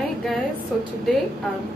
Hi guys, so today I'm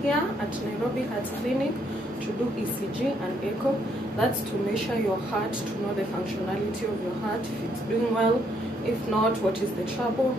here at Nairobi Heart Clinic to do ECG and echo. That's to measure your heart to know the functionality of your heart, if it's doing well, if not, what is the trouble,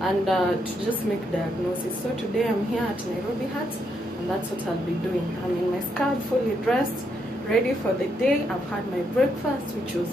and uh, to just make diagnosis. So today I'm here at Nairobi Heart and that's what I'll be doing. I'm in my scarf, fully dressed, ready for the day. I've had my breakfast, which was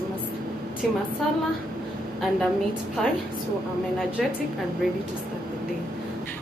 tea masala and a meat pie. So I'm energetic and ready to start.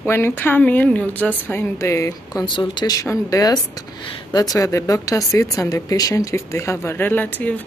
When you come in, you'll just find the consultation desk. That's where the doctor sits and the patient, if they have a relative.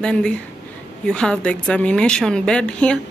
Then the, you have the examination bed here.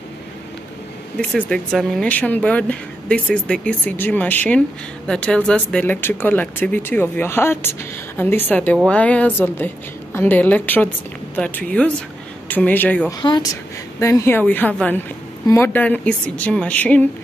This is the examination board. This is the ECG machine that tells us the electrical activity of your heart. And these are the wires the, and the electrodes that we use to measure your heart. Then here we have an modern ECG machine,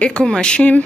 echo machine,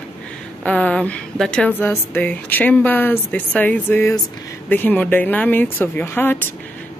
uh, that tells us the chambers, the sizes, the hemodynamics of your heart,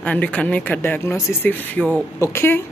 and you can make a diagnosis if you're okay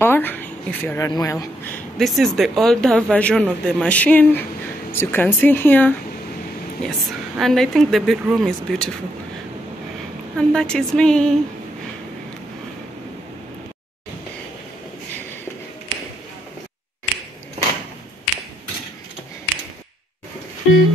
or if you're unwell. This is the older version of the machine, as you can see here. Yes, and I think the bedroom is beautiful. And that is me.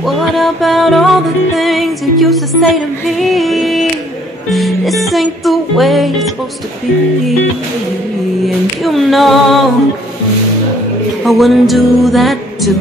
What about all the things you used to say to me? This ain't the way it's supposed to be. And you know, I wouldn't do that to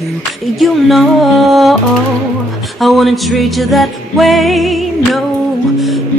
you. You know, I wouldn't treat you that way. No,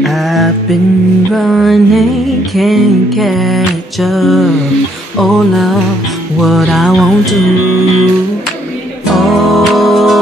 I've been running, can't catch up. Oh, love, what I won't do. Oh,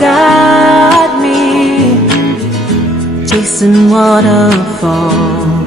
got me chasing waterfall.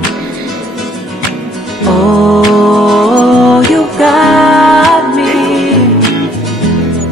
Oh, you got me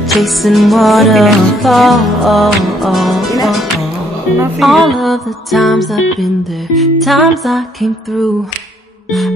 chasing waterfall. All of the times I've been there, times I came through.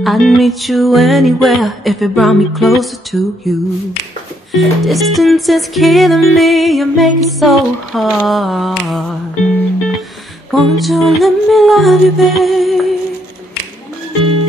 I'd meet you anywhere if it brought me closer to you. Distance is killing me, you make it so hard. Won't you let me love you, babe?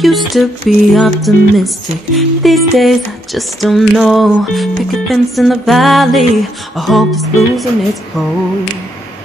Used to be optimistic. These days I just don't know. Pick a fence in the valley. I hope it's losing its hold.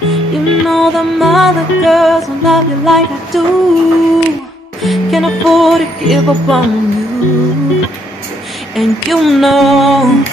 You know the other girls will love you like I do. Can't afford to give up on you. And you know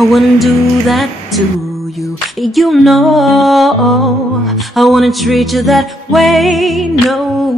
I wouldn't do that to you. You know I wouldn't treat you that way. No,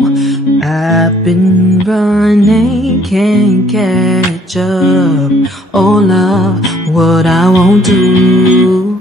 I've been running, can't catch up. Oh love, what I won't do.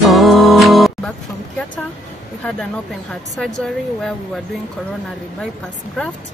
Oh. Back from theater, we had an open heart surgery where we were doing coronary bypass graft,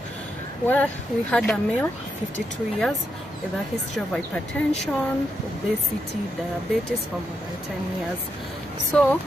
where we had a male, 52 years, with a history of hypertension, obesity, diabetes for more than 10 years. So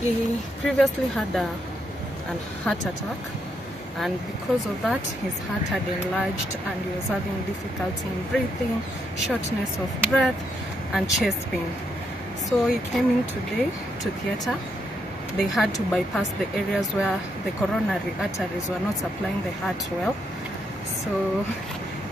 he previously had a, an heart attack and because of that his heart had enlarged and he was having difficulty in breathing, shortness of breath and chest pain. So he came in today to theatre. They had to bypass the areas where the coronary arteries were not supplying the heart well. So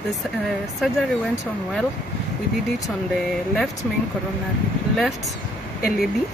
the uh, surgery went on well. We did it on the left main coronary, left LAD.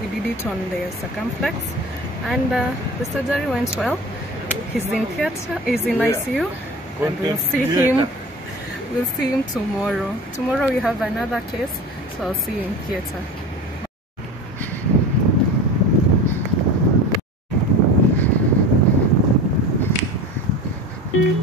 We did it on the circumflex, and uh, the surgery went well. He's in theater. He's in ICU, and we'll see him. We'll see him tomorrow. Tomorrow we have another case, so I'll see you in theater.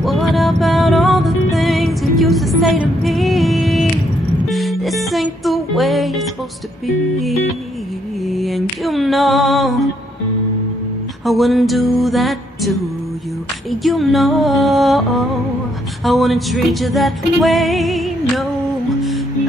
What about all the things you used to say to me? This ain't the way it's supposed to be. And you know, I wouldn't do that to you. You know, I wouldn't treat you that way. No,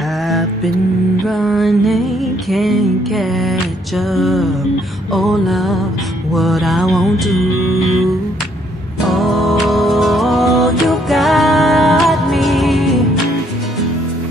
I've been running, can't catch up. Oh, love, what I won't do.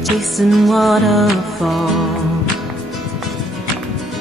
Chasing waterfall.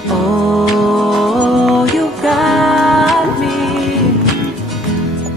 Oh, you got me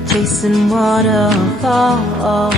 chasing waterfall.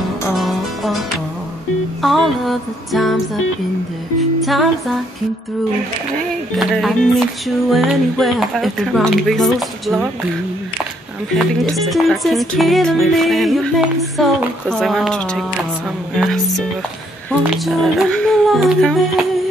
All of the times I've been there, times I came through. I'd meet you anywhere if Welcome brought me to this closer to you. I'm heading to the Distance is parking to meet killing me, you make it so hard. because I want to take her somewhere. So Won't you let me alone, welcome. babe?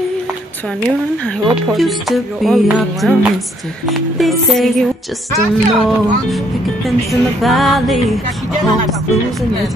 to a new one. I hope all Used to be optimistic. These days, you just don't know. Pick a fence in the valley. I hope it's losing its.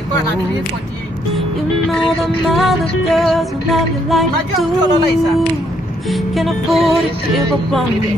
You know the mother girls will have you like I do. Can't afford to give up on you.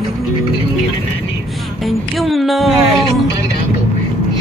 And you know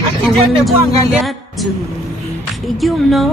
I wouldn't that to you. You know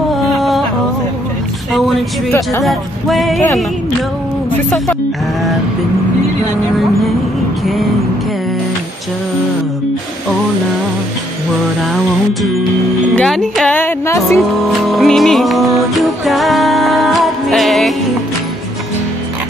I wanna treat you that way. No. I've been running, can't catch up. Oh love, what I won't do. Gani? Eh, nasi? Nini? Oh, you got me Eh.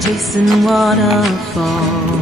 chasing waterfall.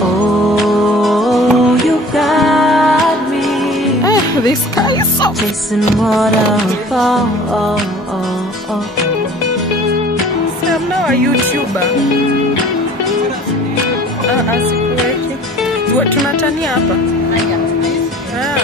Oh, this guy is so chasing waterfall. Oh, oh, oh. See, I'm now a YouTuber. Ah, ah, sikuweki. Tunatania hapa. Ah.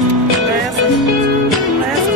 Unaweza. Unaweza.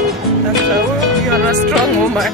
After you are a strong woman.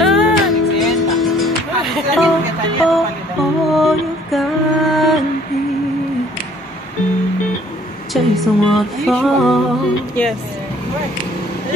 Ah. Oh, oh, oh, got me chasing waterfall. Yes.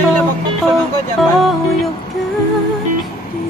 Oh, oh, oh, you got me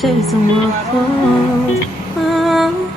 chasing waterfalls. Oh,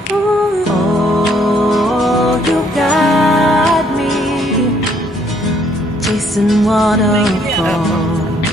oh, oh, you got me chasing waterfalls.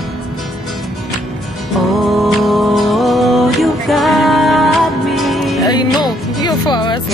Oh, you got me I know. Hiyo four hours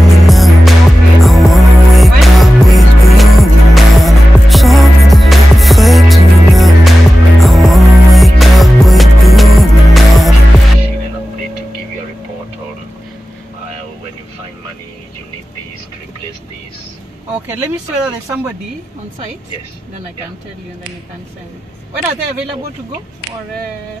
somebody on site. Yes. Then I can tell you and then you can send. When are they available to go? Or uh,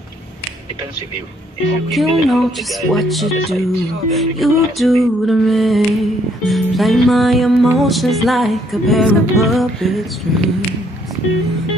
Depends with you. If you, You know number of the just what you do, you do to me. Play my emotions like a pair of puppet strings.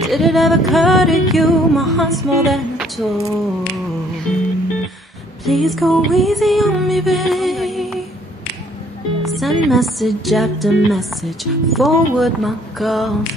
Did it ever occur to you my heart's more than a toy? Please go easy on me, babe. Send message after message, forward my calls.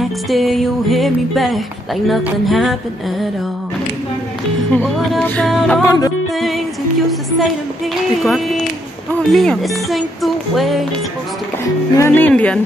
Next day you hit me back like nothing happened at all. What about all the things you used to say to me? Oh, Liam. This ain't the way it's supposed to be. You're an Indian.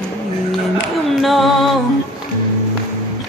You know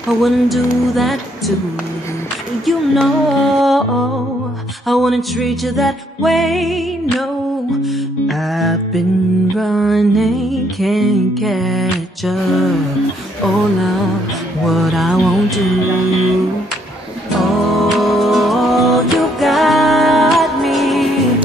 I wouldn't do that to you. You know I wouldn't treat you that way. No, I've been running, can't catch up. Oh love, what I won't do. Oh, you got me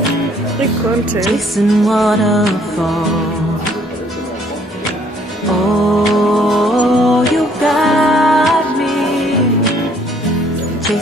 chasing waterfall.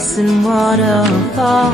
Chasing waterfall.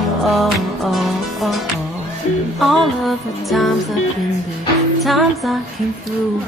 All of the times I've been there, times I came through.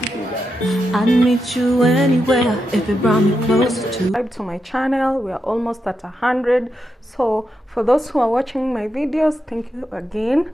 I'd meet you anywhere if it brought me closer to. subscribe to my channel we are almost at a hundred so for those who are watching my videos thank you again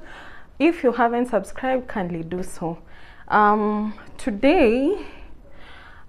if you haven't subscribed kindly do so um, today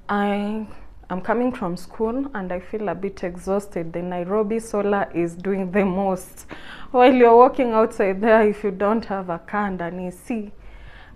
i am coming from school and i feel a bit exhausted. The nairobi solar is doing the most. While you're walking outside there if you don't have a car and an ac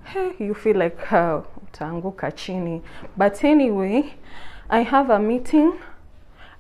hey, you feel like uh, utaanguka chini. But anyway i have a meeting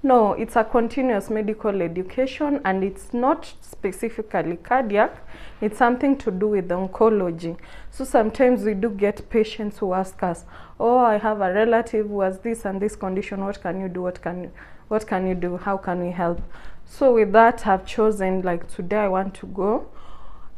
no it's a continuous medical education and it's not specifically cardiac. It's something to do with oncology. So sometimes we do get patients who ask us oh i have a relative who has this and this condition. What can you do? What can you what can you do? How can we help? So with that i've chosen like today i want to go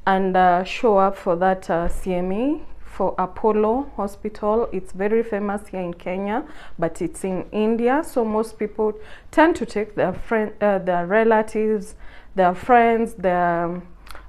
and uh, show up for that uh, CME for Apollo Hospital. It's very famous here in Kenya, but it's in India. So most people tend to take their friend, uh, their relatives, their friends, their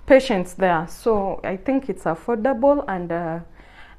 patients there. So I think it's affordable and uh,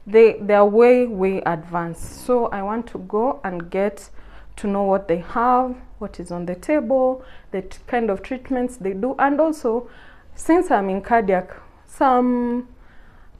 they they are way way advanced. So I want to go and get to know what they have, what is on the table, the kind of treatments they do, and also since I'm in cardiac, some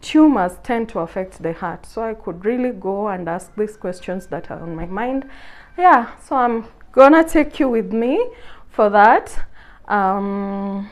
tumors tend to affect the heart. So I could really go and ask these questions that are on my mind. Yeah, so I'm gonna take you with me for that. Um,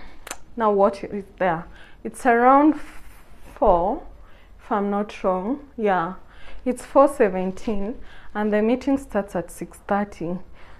now, what is there? It's around four, if I'm not wrong. Yeah, it's 4:17, and the meeting starts at 6:30.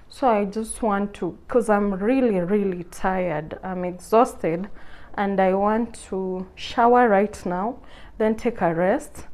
So I just want to, cause I'm really, really tired. I'm exhausted, and I want to shower right now, then take a rest.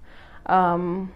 Um,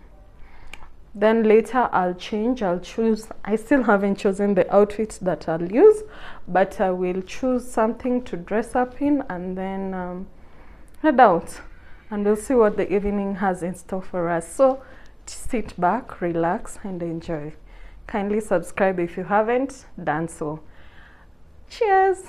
then later I'll change, I'll choose. I still haven't chosen the outfit that I'll use, but I will choose something to dress up in and then um, head out. And we'll see what the evening has in store for us. So sit back, relax, and enjoy. Kindly subscribe if you haven't done so. Cheers!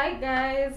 Hi guys.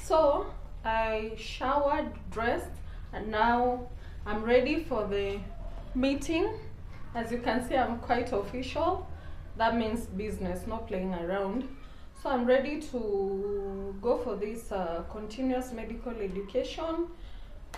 So I showered, dressed, and now I'm ready for the meeting. As you can see, I'm quite official. That means business, not playing around. So I'm ready to go for this uh, continuous medical education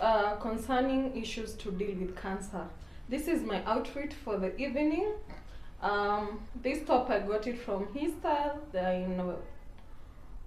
uh, concerning issues to deal with cancer. This is my outfit for the evening. Um, this top I got it from his style. They're in uh,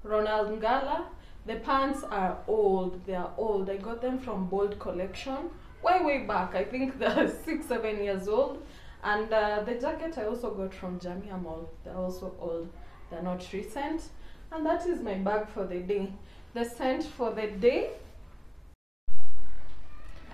Ronald Ngala. The pants are old. They are old. I got them from Bold Collection way way back. I think they're six seven years old. And uh, the jacket I also got from Jamia Mall. They're also old. They're not recent. And that is my bag for the day. The scent for the day.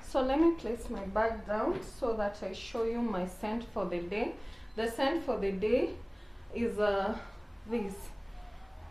So let me place my bag down so that I show you my scent for the day. The scent for the day is a this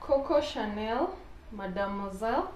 Coco Chanel, Mademoiselle,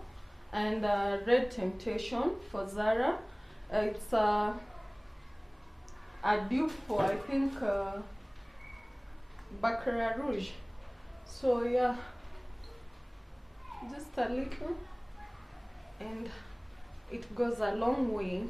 and uh, Red Temptation for Zara. It's uh, a dupe for I think uh, Baccarat Rouge. So yeah, just a little, and it goes a long way.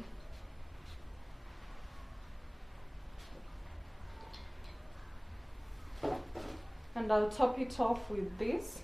And I'll top it off with this,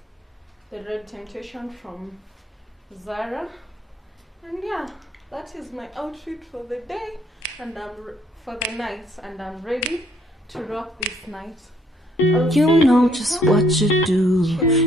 the Red Temptation from Zara. And yeah, that is my outfit for the day and I'm for the night and I'm ready to rock this night. You know just what you do,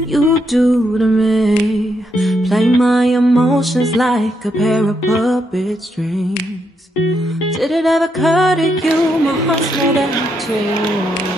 you do to me. Play my emotions like a pair of puppet strings. Did it ever occur to you my heart's made out two?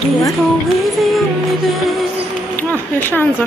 Please go easy on me, babe. Ah, yashaanza.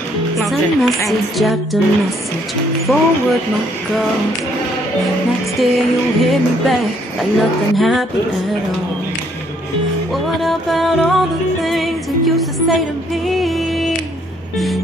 Send message after message, forward my calls. Next day you hit me back like nothing happened at all. What about all the things you used to say to me?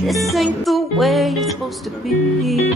This ain't the way it's supposed to be.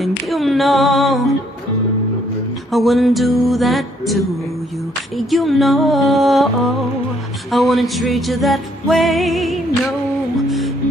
And you know, I wouldn't do that to you. You know, I wouldn't treat you that way. No,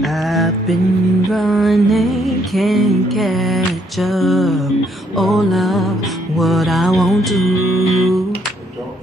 I've been running, can't catch up. Oh, love, what I won't do.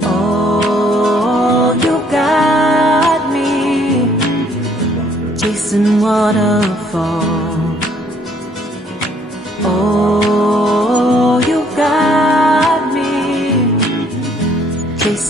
Oh, you got me chasing waterfall. Oh,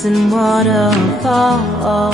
chasing waterfall.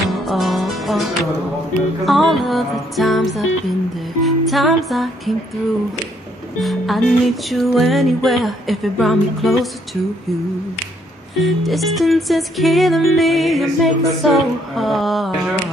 All of the times I've been there, times I came through. I'd meet you anywhere if it brought me closer to you. Distance is killing me, it makes it so hard.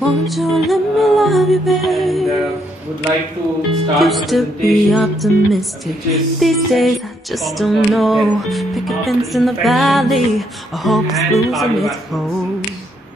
Won't you let me love you, babe? Uh, would like to start Used to be optimistic. These days I just don't know. Pick a fence in the valley. I hope it's losing its hold.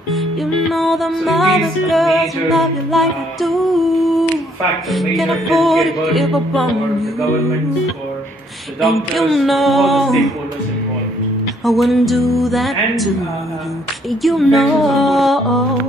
You know the mother girls love you like I do. Can afford to give up on you. the government, for the And you know- the stakeholders involved. I wouldn't do that And, to uh, you. You know,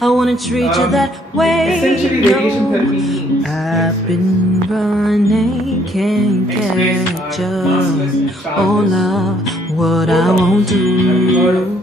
I wouldn't treat you Um, that way. Essentially, radiation therapy I've been running, can't catch are maskless and up. Oh, love, what I won't you do.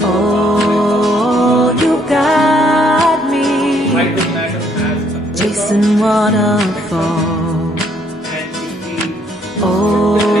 Oh, you got me Michael Madden a chasing waterfall. and if we Oh,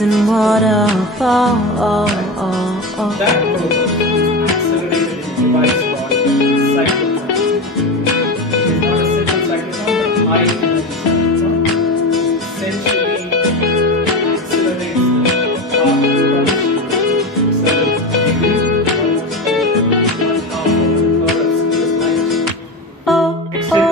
chasing waterfall.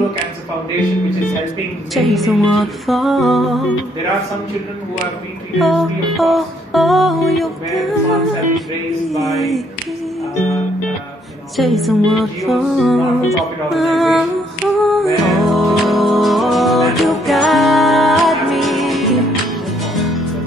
Apollo Cancer Foundation, which is helping chasing many waterfall. There are some children who have been treated Oh, oh, oh, you where funds have been raised by uh, uh, know, chasing NGOs, waterfall. Oh, you got me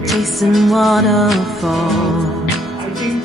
chasing waterfall. I think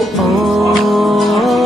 Oh,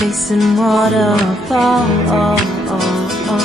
chasing waterfall. Oh, oh, oh.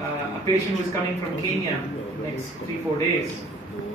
uh, a patient who is coming from Kenya next three four days.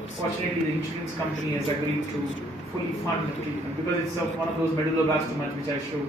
Fortunately, the insurance company has agreed to fully fund the treatment because it's one of those medulloblastomas which I showed.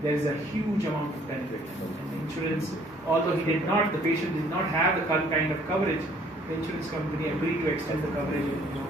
There is a huge amount of benefit, and the insurance, although he did not, the patient did not have the kind of coverage. The insurance company agreed to extend the coverage and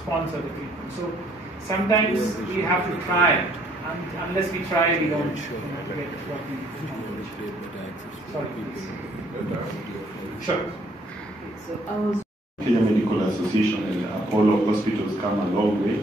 sponsor the treatment. So sometimes we have to try. Un- unless we try, we don't you know, get what we. Sorry, please. Sure. So I was Kenya Medical Association and Apollo hospitals come a long way,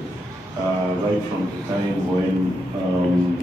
uh, right from the time when um,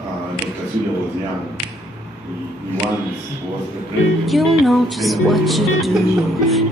uh, Dr. Zulia was young. You know just what you do,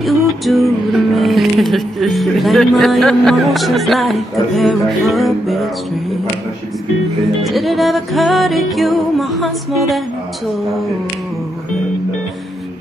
you do to me. Play my emotions like a pair of puppet strings. partnership between Kenya and Did it ever occur to you my heart's more than a tool?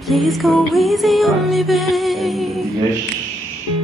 Please go easy on me, babe.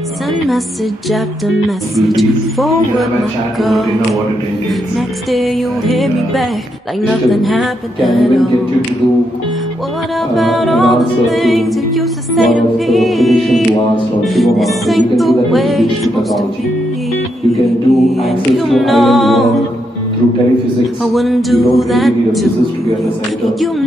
Send message after message, forward my call. Next day you hit me back like nothing happened at all. What about all the things you used to say to me? This ain't the way it's supposed to be. You know. Through telephysics. I wouldn't you do don't that really need a to to be the center. You if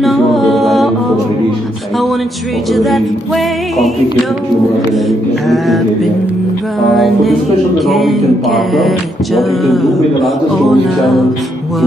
you want to get landed know, I wouldn't treat you that way. No, tumors and everything. I've been Uh, for this special, the Norwegian running, partner, can't what you can do with the largest channel, what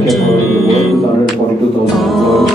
which I can work in the world with 142,000 employees.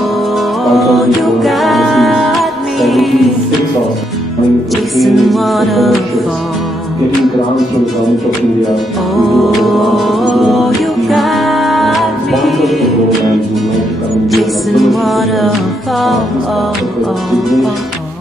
Oh, you got me. 76 hours. I mean, it's Chasing training, waterfall. Getting grants from the government of India. Oh, you got me. programs who want to come and be an Chasing waterfall.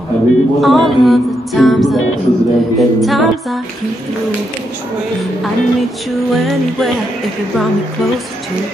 And we'll be more than All of the times I've access them, get been, them. times I came through. I'd meet you anywhere if you brought me closer to you.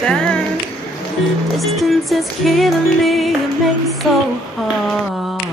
Distance is killing me, it makes it so hard.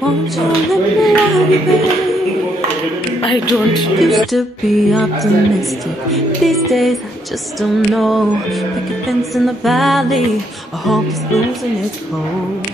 Won't you let me love you, babe? I don't Used to be optimistic. These days I just don't know. Pick a fence in the valley. I hope it's losing its hold.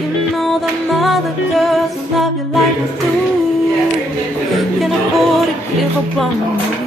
You know them other girls who love you like I do. Can afford to give up on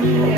you.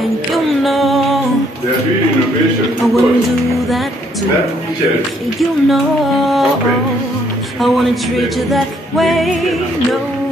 And you know They are doing innovation. I wouldn't do that too. You know, I wanna treat you that way. No,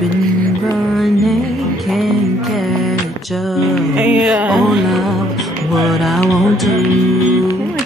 been running, can't catch up. Yeah. Oh, love, what I won't do.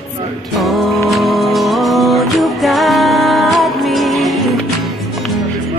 Oh, you got me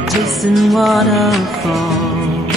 chasing waterfall.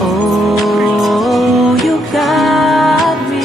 Oh, you got me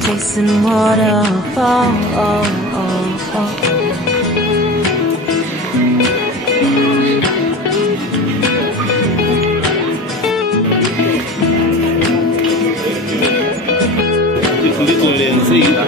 chasing waterfall.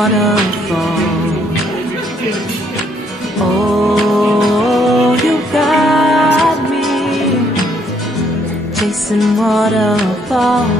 chasing waterfalls. Oh, you got me chasing waterfalls.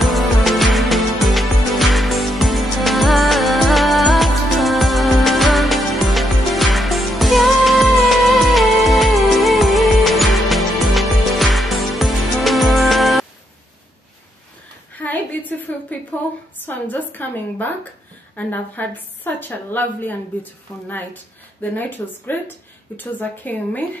You people. So i'm just coming back and i've had such a lovely and beautiful night. The night was great. It was a kma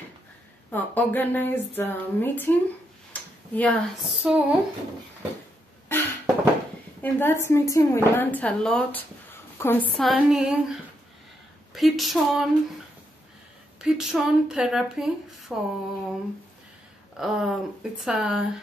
uh, organized uh, meeting. Yeah so in that meeting we learned a lot concerning patron patron therapy for um, it's a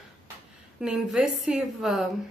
an invasive um,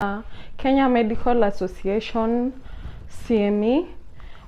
uh, Kenya Medical Association CME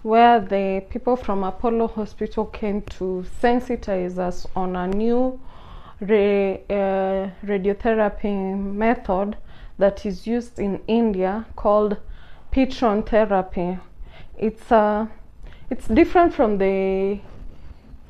where the people from Apollo Hospital came to sensitize us on a new uh, radiotherapy method that is used in India called proton therapy. It's uh, it's different from the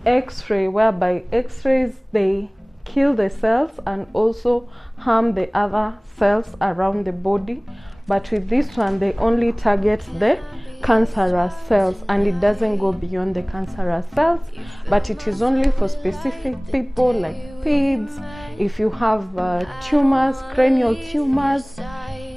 X-ray, whereby X-rays they kill the cells and also harm the other cells around the body. But with this one, they only target the cancerous cells and it doesn't go beyond the cancerous cells but it is only for specific people like PIDs if you have uh, tumors cranial tumors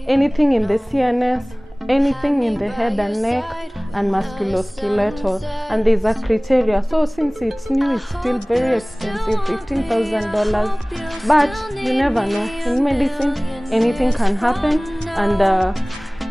anything in the CNS anything in the head and neck and musculoskeletal and there's a criteria. So since it's new it's still very expensive $15000 but you never know. In medicine anything can happen. And uh,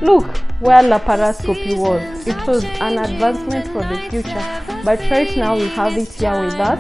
look where laparoscopy was. It was an advancement for the future. But right now we have it here with us.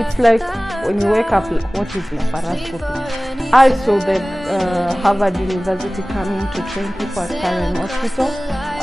It's like when you wake up what is laparoscopy i saw the uh, harvard university coming to train people at karen hospital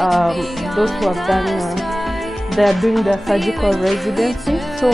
um, those who have done uh, they're doing their surgical residency so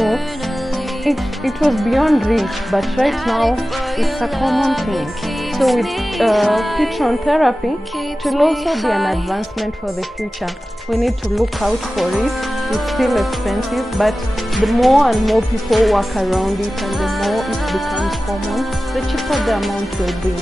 it, it was beyond reach but right now it's a common thing so with uh, proton therapy, it will also be an advancement for the future. We need to look out for it. It's still expensive, but the more and more people work around it and the more it becomes common, the cheaper the amount will be.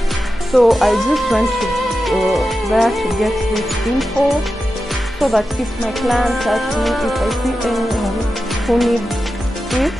So I just went to uh, there to get this info so that if my clients ask me if I see anyone who needs it,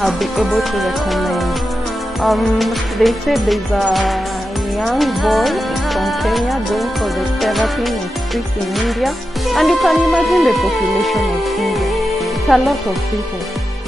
I'll be able to recommend. Um, they said there's a young boy from Kenya going for the therapy next week in India. And you can imagine the population of India. It's a lot of people.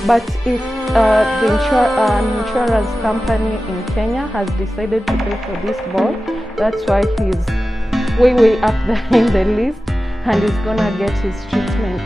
But if uh, the insur- uh, an insurance company in Kenya has decided to pay for this boy, that's why he's way, way up there in the list and he's gonna get his treatment.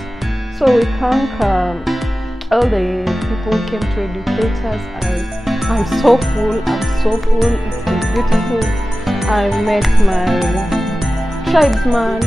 So we thank um, all the people who came to educate us. I, I'm so full, I'm so full. It's been beautiful. I met my tribesman.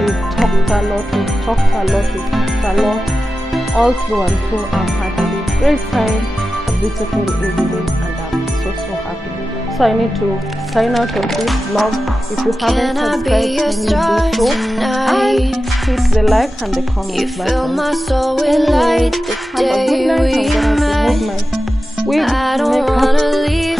We've talked a lot, we've talked a lot, we've talked a lot. All through and through, I'm having a great time, a beautiful evening, and I'm so, so happy. So I need to sign out of this vlog. If you haven't be subscribed, you do so? And hit the like and the comment You button. fill my soul with Anyway, light the have a good night. we I'm gonna remove my wig, I don't makeup, wanna leave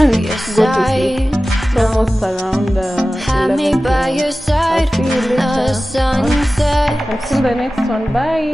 and go to sleep. Almost around uh, Have 11 me by p.m. your side I'll see you the later. sunset. Until the next one, bye.